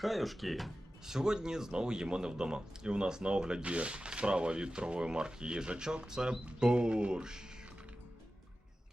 Хаюшки! Сьогодні знову їмо не вдома. І у нас на огляді страва від торгової марки їжачок це борщ.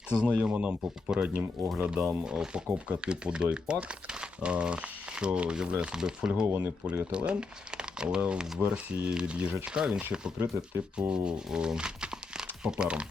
Це знайомо нам по попереднім оглядам е, упаковка типу Дойпак, е, що являє собою фольгований поліетилен, але в версії від їжачка він ще покритий типу е, папером.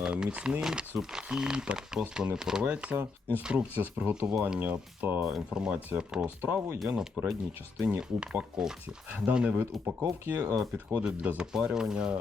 Е, Міцний, цупкий, так просто не порветься. Інструкція з приготування та інформація про страву є на передній частині упаковці. Даний вид упаковки е, підходить для запарювання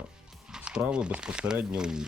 страви безпосередньо в ній.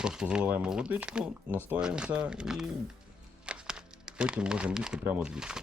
Просто заливаємо водичку, настоїмося і потім можемо їсти прямо звідси.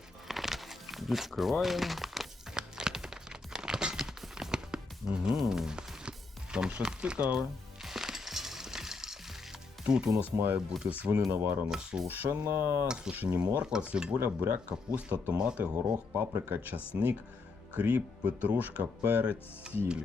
Відкриваємо. Угу. Там щось цікаве. Тут у нас має бути свинина варено сушена, сушені морква, цибуля, буряк, капуста, томати, горох, паприка, часник, кріп, петрушка, перець, сіль.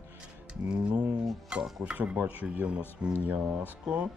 Ну, так, ось я бачу, є в нас м'яско.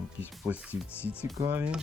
Якісь пластівці цікаві.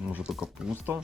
Може то капуста.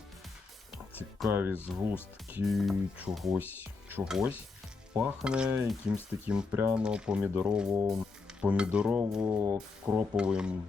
Цікаві згустки чогось. чогось. Пахне якимсь таким пряно помідорово помідорово-кроповим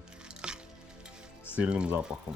сильним запахом.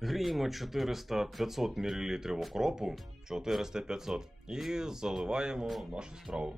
Гріємо 400-500 мл окропу, 400-500, і заливаємо нашу страву.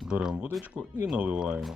Беремо водичку і наливаємо.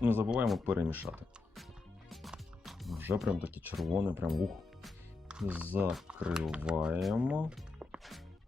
Не забуваємо перемішати. Вже прям таке червоне, прям ух. Закриваємо.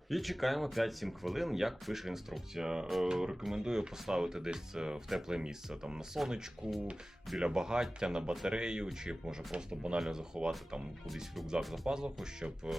І чекаємо 5-7 хвилин, як пише інструкція. Е, Рекомендую поставити десь е, в тепле місце, там на сонечку, біля багаття, на батарею, чи може просто банально заховати там кудись в рюкзак за пазуху, щоб е,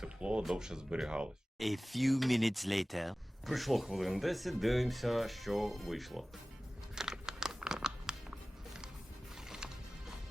тепло довше зберігалось. A few minutes later. Пройшло хвилин 10, дивимося, що вийшло.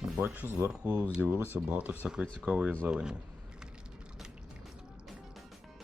Бачу, зверху з'явилося багато всякої цікавої зелені.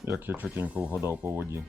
Як я чотенько вгадав по воді.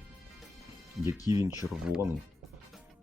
Який він червоний,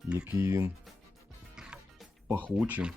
який він пахучий.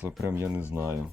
Це прям я не знаю.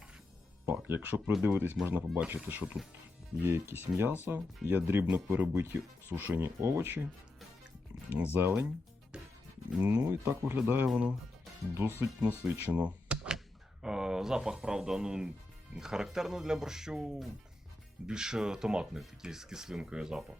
Так, якщо придивитись, можна побачити, що тут є якесь м'ясо, є дрібно перебиті сушені овочі, зелень. Ну і так виглядає воно досить насичено. Е, Запах, правда, ну характерний для борщу. Більше томатний, такий з кислинкою запах.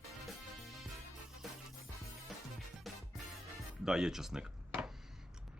Да, є часник.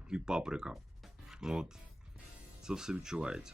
І паприка. От. Це все відчувається.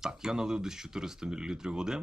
Так, я налив десь 400 мл води,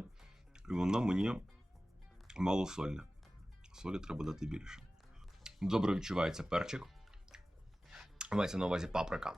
і воно мені мало сольне. Солі треба дати більше. Добре відчувається перчик. Мається на увазі паприка.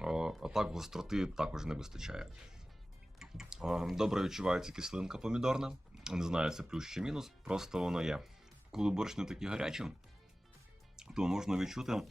О, а так гостроти також не вистачає. О, Добре відчувається кислинка помідорна. Не знаю, це плюс чи мінус, просто воно є. Коли борщ не такий гарячий, то можна відчути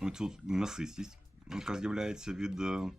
оцю насистість, яка з'являється від е,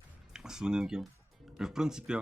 свининки. І в принципі,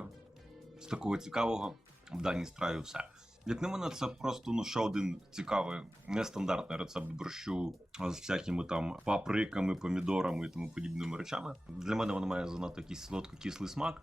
з такого цікавого в даній страві все. Як на мене, це просто ну, ще один цікавий нестандартний рецепт борщу з всякими там паприками, помідорами і тому подібними речами. Для мене воно має занадто якийсь солодко-кислий смак.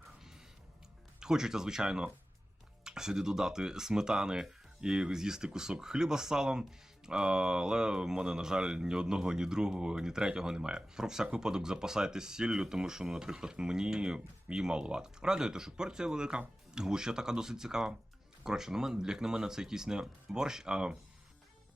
Хочеться, звичайно, сюди додати сметани і з'їсти кусок хліба з салом. Але в мене, на жаль, ні одного, ні другого, ні третього немає. Про всяк випадок запасайтесь сіллю, тому що, ну, наприклад, мені її маловато. Радує, те, що порція велика, гуща така досить цікава. Коротше, на мене, як на мене, це якийсь не борщ, а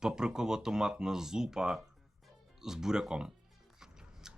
паприково-томатна зупа з буряком.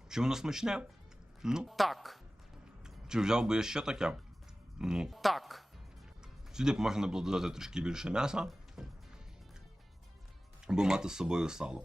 Чи воно смачне? Ну, Так, чи взяв би я ще таке? Ну, так. Сюди б можна було додати трішки більше м'яса, або мати з собою сало.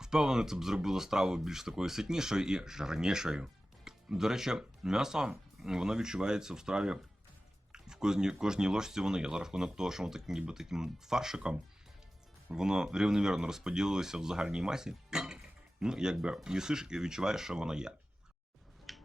Впевнений, це б зробило страву більш такою ситнішою і жирнішою. До речі, м'ясо воно відчувається в страві в кожній, кожній ложці воно є. За рахунок того, що воно таким, ніби таким фаршиком, воно рівномірно розподілилося в загальній масі. Ну, якби їсиш і відчуваєш, що воно є.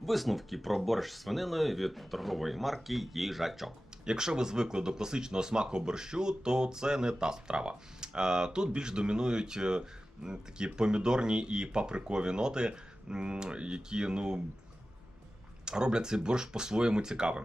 Висновки про борщ з свининою від торгової марки їжачок. Якщо ви звикли до класичного смаку борщу, то це не та страва. Тут більш домінують е, такі помідорні і паприкові ноти, які ну, роблять цей борщ по-своєму цікавим.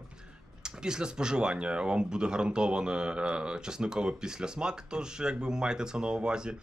Після споживання вам буде гарантовано е, часниковий післясмак, тож якби маєте це на увазі.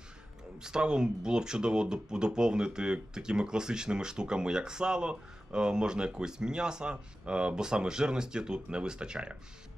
Страву було б чудово доп- доповнити такими класичними штуками, як сало, можна якогось м'яса, е, бо саме жирності тут не вистачає.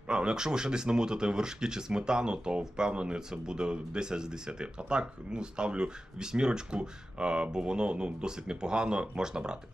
А, ну якщо ви ще десь намутите вершки чи сметану, то впевнений, це буде 10 з 10. А так, ну ставлю вісьмірочку, е, бо воно ну, досить непогано можна брати.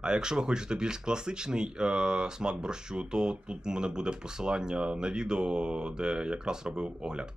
А якщо ви хочете більш класичний е, смак борщу, то тут у мене буде посилання на відео, де якраз робив огляд.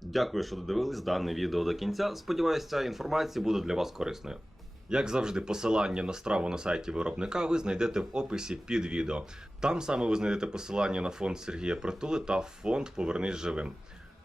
Дякую, що додивились дане відео до кінця. Сподіваюся, ця інформація буде для вас корисною. Як завжди, посилання на страву на сайті виробника ви знайдете в описі під відео. Там саме ви знайдете посилання на фонд Сергія Притули та фонд Повернись живим.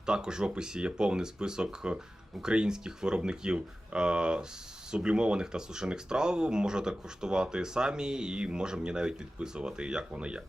Також в описі є повний список е, українських виробників е, сублімованих та сушених страв. Можете куштувати самі і може мені навіть підписувати, як воно є.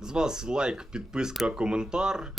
З вас лайк, підписка, коментар.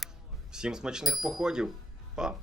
Всім смачних походів. Па!